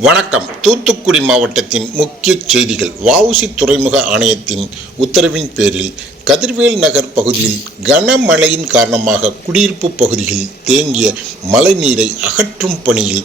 வணக்கம். தூத்துக்குடி மாவட்டத்தின் முக்கிய செய்திகள். வவுசி துறைமுக ஆணையத்தின் உத்தரவின் பேரில் கதிர்வேல் நகர் பகுதியில் கனமழையின் காரணமாக குடியிருப்பு பகுதியில் தேங்கிய மழைநீரை அகற்றும் பணியில்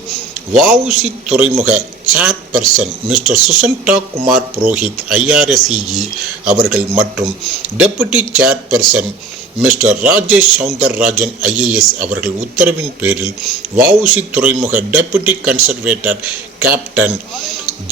வவுசி துறைமுக chairperson mister Susantha Kumar Purohit IRSEE அவர்கள் மற்றும் deputy chairperson mister Rajesh Soundararajan IAS அவர்கள் உத்தரவின் பேரில் வவுசி துறைமுக deputy conservator captain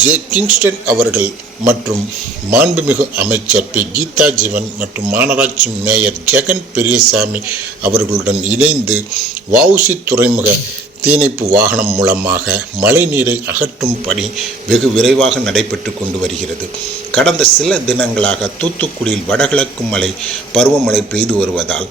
J Kingston அவர்கள் மற்றும் மாண்புமிகு அமைச்சர் பி கீதா ஜீவன் மற்றும் மாநகராட்சி மேயர் ஜெகன் பெரியசாமி அவர்களுடன் இணைந்து வவுசி துறைமுக தீயணைப்பு வாகனம் மூலமாக மழைநீரை அகற்றும் பணி வெகு விரைவாக நடைபெற்று கொண்டு வருகிறது. கடந்த சில தினங்களாக தூத்துக்குடியில் வடகிழக்கு மழை பருவமழை பெய்து வருவதால்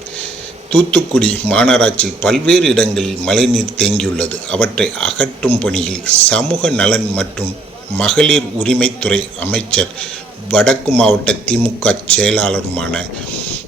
தூத்துக்குடி மாநகராட்சியில் பல்வேறு இடங்களில் மழைநீர் தேங்கியுள்ளது. அவற்றை அகற்றும் பணியில் சமூக நலன் மற்றும் மகளிர் உரிமைத்துறை அமைச்சர் வடக்கு மாவட்ட திமுக செயலாளருமான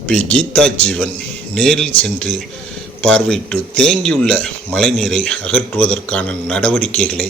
பி. கீதா ஜீவன் நேரில் சென்று பார்வையிட்டு தேங்கியுள்ள மழைநீரை அகற்றுவதற்கான நடவடிக்கைகளை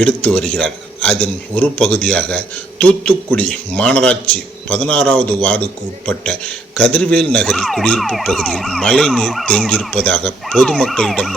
எடுத்து வருகிறார். அதன் ஒரு பகுதியாக தூத்துக்குடி மாநகராட்சி பதினாறாவது வார்டுக்கு உட்பட்ட கதிர்வேல் நகரில் குடியிருப்பு பகுதியில் மழைநீர் தேங்கியிருப்பதாக பொதுமக்களிடம்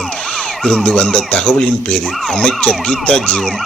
இருந்து வந்த தகவலின் பேரில் அமைச்சர் கீதா ஜீவன்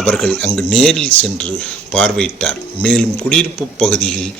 அவர்கள் அங்கு நேரில் சென்று பார்வையிட்டார். மேலும் குடியிருப்பு பகுதியில்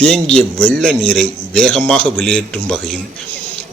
தேங்கிய வெள்ள நீரை வேகமாக வெளியேற்றும் வகையில்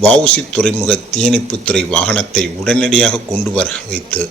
வவுசி துறைமுக தீயணைப்புத்துறை வாகனத்தை உடனடியாக கொண்டு வர வைத்து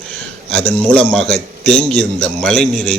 அதன் மூலமாக தேங்கியிருந்த மழைநீரை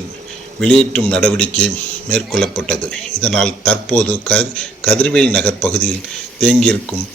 வெளியேற்றும் நடவடிக்கை மேற்கொள்ளப்பட்டது. இதனால் தற்போது க கதிர்வேல் நகர் பகுதியில் தேங்கியிருக்கும்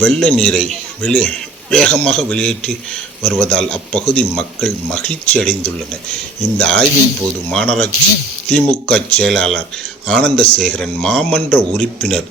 வெள்ள நீரை வெளியே வேகமாக வெளியேற்றி வருவதால் அப்பகுதி மக்கள் மகிழ்ச்சி அடைந்துள்ளனர். இந்த ஆய்வின் போது மாநகராட்சி திமுக செயலாளர் ஆனந்தசேகரன் மாமன்ற உறுப்பினர்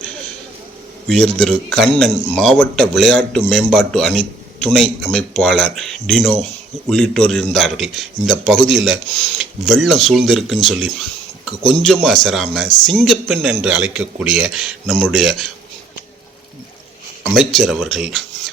உயர் திரு கண்ணன் மாவட்ட விளையாட்டு மேம்பாட்டு அணி துணை அமைப்பாளர் டினோ உள்ளிட்டோர் இருந்தார்கள். இந்த பகுதியில் வெள்ளம் சூழ்ந்திருக்குன்னு சொல்லி கொஞ்சமும் அசராமல் சிங்கப்பெண் என்று அழைக்கக்கூடிய நம்முடைய அமைச்சர் அவர்கள்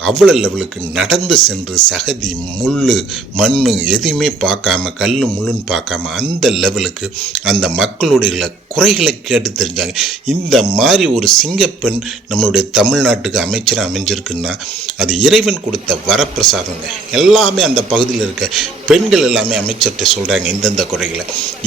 அவ்வளோ லெவலுக்கு நடந்து சென்று சகதி முள் மண் எதையுமே பார்க்காம கல் முள்ளுன்னு பார்க்காம அந்த லெவலுக்கு அந்த மக்களுடைய குறைகளை கேட்டு தெரிஞ்சாங்க. இந்த மாதிரி ஒரு சிங்கப்பெண் நம்மளுடைய தமிழ்நாட்டுக்கு அமைச்சராக அமைஞ்சிருக்குன்னா அது இறைவன் கொடுத்த வரப்பிரசாதங்க. எல்லாமே அந்த பகுதியில் இருக்க பெண்கள் எல்லாமே அமைச்சர்கிட்ட சொல்கிறாங்க இந்தந்த குறைகளை.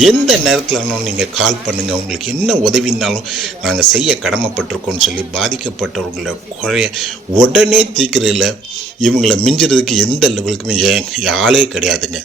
எந்த நேரத்தில் நீங்கள் கால் பண்ணுங்கள் உங்களுக்கு என்ன உதவினாலும் நாங்கள் செய்ய கடமைப்பட்டிருக்கோம்னு சொல்லி பாதிக்கப்பட்டவர்களை குறைய உடனே தீக்கிரையில் இவங்களை மிஞ்சுறதுக்கு எந்த லெவலுக்குமே ஏன் ஆளே கிடையாதுங்க.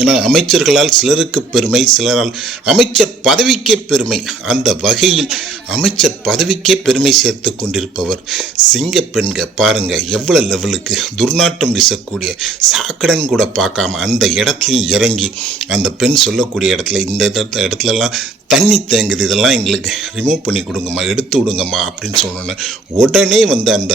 ஏன்னா அமைச்சர்களால் சிலருக்கு பெருமை சிலரால் அமைச்சர் பதவிக்கே பெருமை. அந்த வகையில் அமைச்சர் பதவிக்கே பெருமை சேர்த்து கொண்டிருப்பவர் சிங்க பெண்க பாருங்கள் எவ்வளோ லெவலுக்கு துர்நாற்றம் வீசக்கூடிய சாக்கடன் கூட பார்க்காம அந்த இடத்துலையும் இறங்கி அந்த பெண் சொல்லக்கூடிய இடத்துல இந்த இடத்துல இடத்துலலாம் தண்ணி தேங்குது இதெல்லாம் எங்களுக்கு ரிமூவ் பண்ணி கொடுங்கம்மா எடுத்து விடுங்கம்மா அப்படின்னு சொன்னோன்னே உடனே வந்து அந்த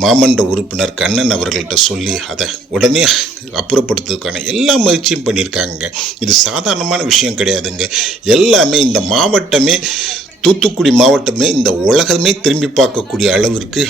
மாமன்ற உறுப்பினர் கண்ணன் அவர்கள்ட்ட சொல்லி அதை உடனே அப்புறப்படுத்துறதுக்கான எல்லா முயற்சியும் பண்ணியிருக்காங்க இது சாதாரணமான விஷயம் கிடையாதுங்க. எல்லாமே இந்த மாவட்டமே தூத்துக்குடி மாவட்டமே இந்த உலகமே திரும்பி பார்க்கக்கூடிய அளவிற்கு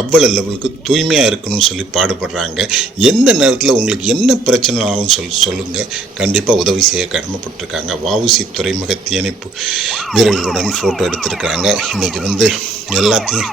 அவ்வளோ லெவலுக்கு தூய்மையாக இருக்கணும்னு சொல்லி பாடுபடுறாங்க. எந்த நேரத்தில் உங்களுக்கு என்ன பிரச்சனை ஆகும்னு சொல்லி சொல்லுங்கள் கண்டிப்பாக உதவி செய்ய கடமைப்பட்டிருக்காங்க. வஉசி துறைமுக தீயணைப்பு வீரர்களுடன் ஃபோட்டோ எடுத்திருக்கிறாங்க. இன்றைக்கி வந்து எல்லாத்தையும்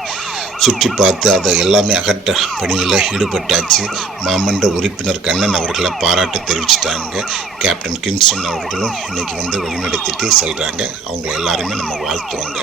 சுற்றி பார்த்து அதை எல்லாமே அகற்ற பணியில் ஈடுபட்டாச்சு. மாமன்ற உறுப்பினர் கண்ணன் அவர்களை பாராட்டு தெரிவிச்சிட்டாங்க. கேப்டன் கின்சன் அவர்களும் இன்றைக்கி வந்து வழிநடத்திட்டு செல்கிறாங்க அவங்க எல்லாருமே நம்ம வாழ்த்துவாங்க.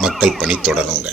மக்கள் பணி தொடருங்க.